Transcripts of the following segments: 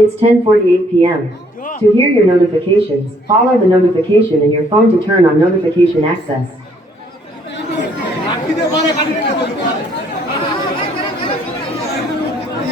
It's 10:48 p.m. To hear your notifications, follow the notification in your phone to turn on notification access.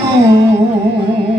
Oh.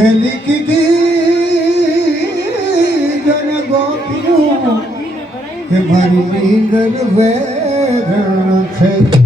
ખેલી કીધી ગણ ગોપીઓ કે મારી નીંદર વેરણ છે.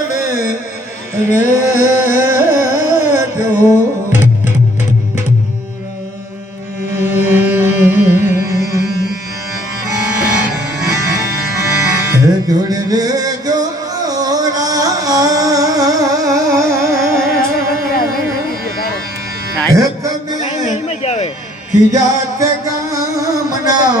ખીજાત ગામના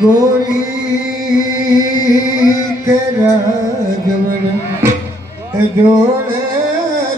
ગોરી કે રાજવણ એ જોડે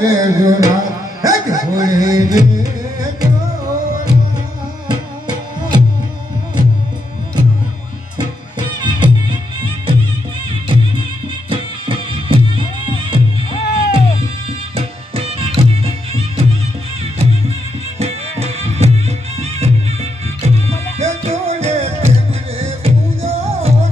રે જોડા જોડે રે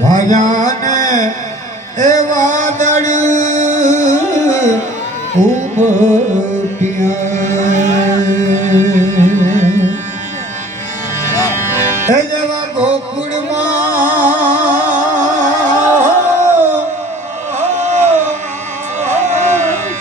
ભજાને એ વાદળ ઉમટ્યા. એ જેવા ગોકુળમાં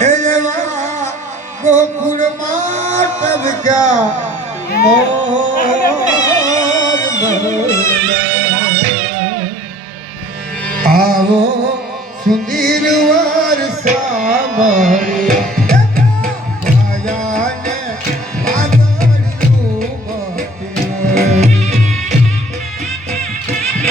એ તબક્યા amor.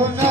손잡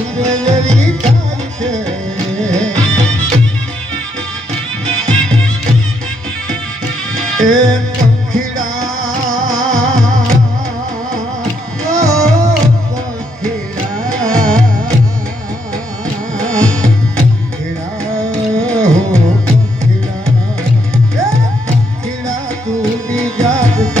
got the